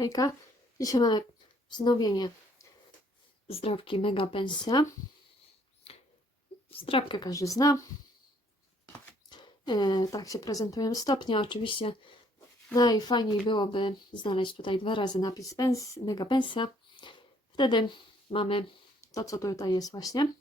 Hejka, dzisiaj mamy wznowienie zdrabki Mega Pensja. Zdrabkę każdy zna. E, tak się prezentują stopnie. Oczywiście najfajniej byłoby znaleźć tutaj dwa razy napis pens, Mega Pensja. Wtedy mamy to, co tutaj jest właśnie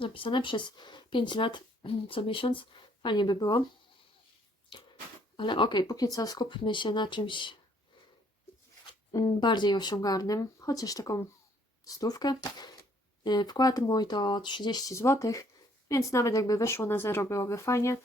napisane przez 5 lat co miesiąc. Fajnie by było. Ale okej, póki co skupmy się na czymś bardziej osiągalnym, chociaż taką stówkę. Y, Wkład mój to 30 zł, więc nawet jakby wyszło na zero byłoby fajnie.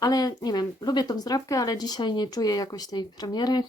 Ale nie wiem, lubię tą zdrabkę, ale dzisiaj nie czuję jakoś tej premiery.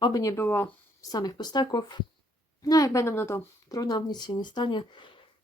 Oby nie było samych pustaków. No jak będą, no to trudno, nic się nie stanie.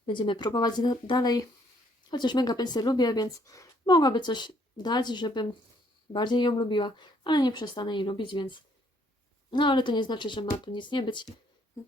Będziemy próbować da- dalej. Chociaż mega pensję lubię, więc mogłaby coś dać, żebym bardziej ją lubiła, ale nie przestanę jej lubić, więc. No ale to nie znaczy, że ma tu nic nie być,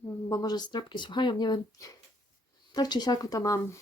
bo może zdrabki słuchają, nie wiem. Tak czy siak to mam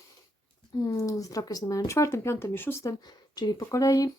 mm, zdrabkę z numerem czwartym, piątym i szóstym, czyli po kolei.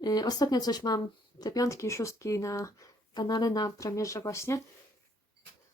Yy, ostatnio coś mam, te piątki i szóstki na kanale, na premierze właśnie.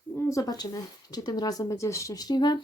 Mm, Zobaczymy, czy tym razem będzie szczęśliwe.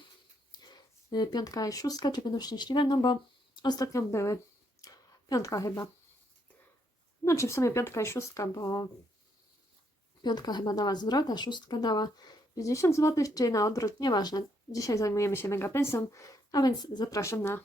Yy, Piątka i szóstka, czy będą szczęśliwe, no bo ostatnio były. Piątka chyba. Znaczy w sumie piątka i szóstka, bo piątka chyba dała zwrot, a szóstka dała 50 zł, czy na odwrót, nieważne. Dzisiaj zajmujemy się megapensją, a więc zapraszam na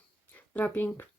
wrapping.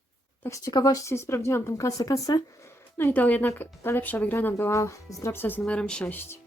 Tak z ciekawości sprawdziłam tą kasę, kasę, no i to jednak ta lepsza wygrana była z drapsa z numerem 6.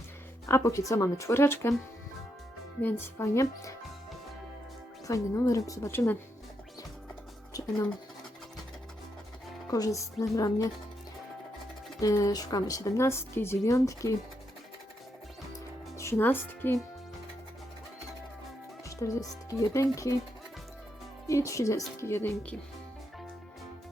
A póki co mamy czwóreczkę, więc fajnie. Fajny numer, zobaczymy, czy będą korzystne dla mnie. Yy, szukamy siedemnastki, dziewiątki, trzynastki, czterdziestki jedynki i trzydziestki jedynki.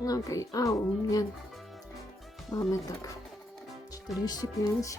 No okej, a u mnie mamy tak 45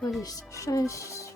26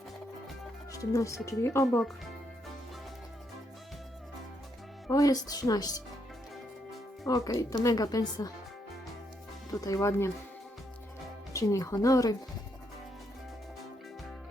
14, czyli obok o, jest 13 Okej, to mega pensa. Tutaj ładnie czyni honory.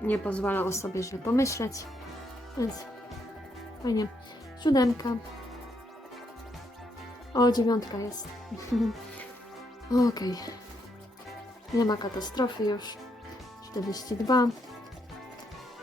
Nie pozwala o sobie źle pomyśleć. Więc fajnie. Siódemka. O, dziewiątka jest. Okej. Nie ma katastrofy już. 42.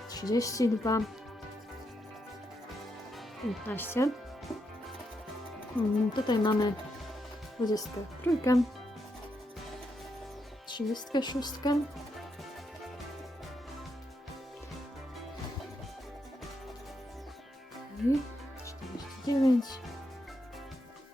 32. 15. Mm, Tutaj mamy 23, 36, i 49,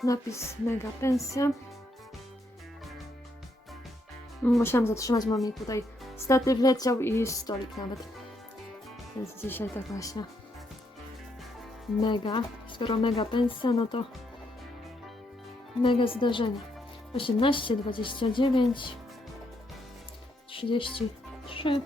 napis mega pensja. Musiałam zatrzymać, bo mi tutaj statyw leciał i stolik nawet. Więc dzisiaj tak właśnie mega. Skoro mega pensja, no to mega zdarzenie. 18, 29, 33,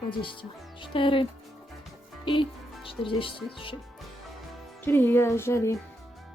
24 i 43. Czyli jeżeli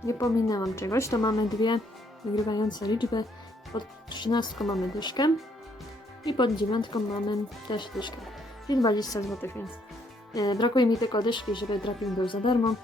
nie pominęłam czegoś, to mamy dwie wygrywające liczby. Pod 13 mamy dyszkę i pod 9 mamy też dyszkę. Czyli 20 zł, więc e, brakuje mi tylko dyszki, żeby draping był za darmo.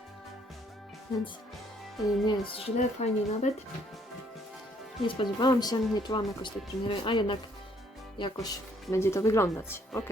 Więc e, nie jest źle, fajnie nawet. Nie spodziewałam się, nie czułam jakoś tej premiery, a jednak jakoś będzie to wyglądać. Ok,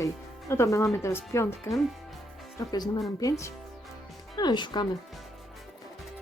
no to my mamy teraz piątkę, stopkę z numerem 5. No i szukamy.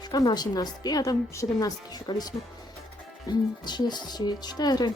Szukamy 18, a tam 17 szukaliśmy. 34,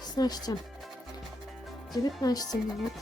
16, 19 nawet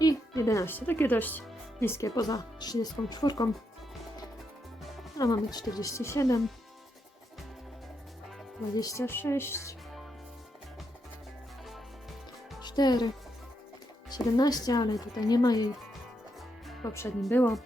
i 11. Takie dość niskie poza 34. A mamy 47. 26 4 17, ale tutaj nie ma jej. W poprzednim było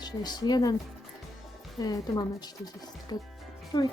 31. E, tu mamy 43.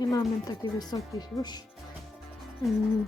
Nie mamy takich wysokich już. Mm.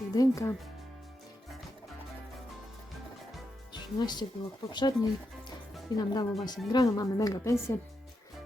Jedynka. 13 było w poprzedniej i nam dało właśnie grano. Mamy mega pensję.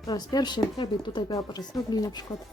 po raz pierwszy, jakby tutaj była po raz drugi na przykład.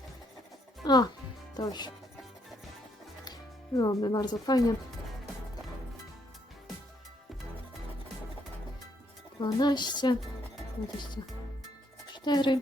A, to już byłoby bardzo fajnie. 12, 24,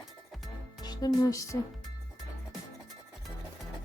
14,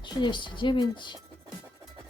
39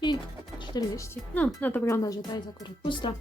i 40. No, na to wygląda, że ta jest akurat pusta,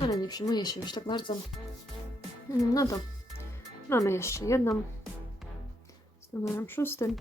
ale nie przyjmuję się już tak bardzo. No to mamy jeszcze jedną z numerem szóstym.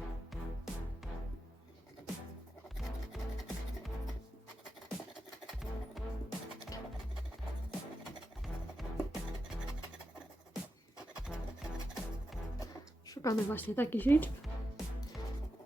Szukamy właśnie takich liczb.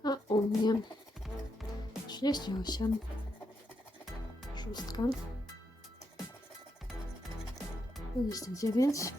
A u mnie 38, szóstka, 29,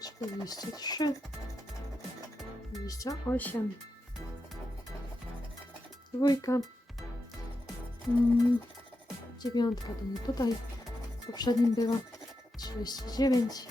43, 28, dwójka, mm, dziewiątka to nie tutaj, w poprzednim była 39,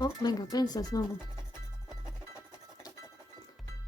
o, mega pensa znowu.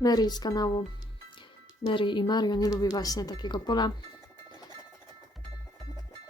Mary z kanału Mary i Mario nie lubi właśnie takiego pola.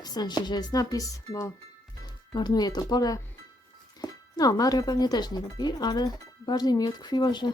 W sensie, że jest napis, bo marnuje to pole. No, Mario pewnie też nie lubi, ale bardziej mi utkwiło, że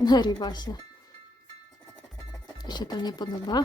Mary właśnie się to nie podoba.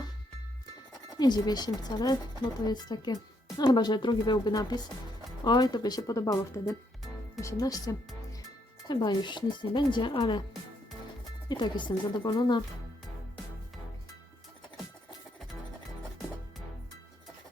Nie dziwię się wcale, bo to jest takie... No chyba, że drugi byłby napis. Oj, to by się podobało wtedy. 18. Chyba już nic nie będzie, ale i tak jestem zadowolona.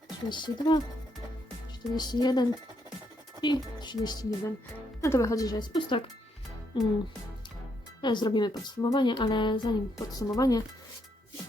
Trzydzieści dwa, czterdzieści jeden i trzydzieści jeden. No to wychodzi, że jest pustak. Mm. Zrobimy podsumowanie, ale zanim podsumowanie,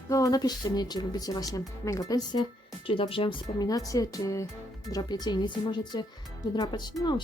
to napiszcie mi, czy lubicie właśnie mega pensję, czy dobrze wspominacje, czy drapiecie i nic nie możecie wydrapać. No,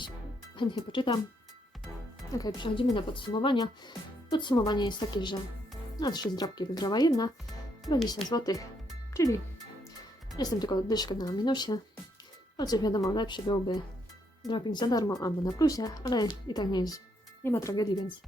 chętnie poczytam. Ok, przechodzimy do podsumowania. Podsumowanie jest takie, że na trzy zdrabki wygrała jedna, 20 zł, czyli jestem tylko dyszkę na minusie. Choć wiadomo, lepszy byłby dropping za darmo albo na plusie, ale i tak nie jest, nie ma tragedii, więc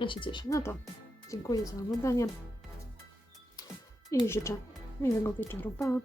ja się cieszę. No to dziękuję za oglądanie i życzę miłego wieczoru. Pa!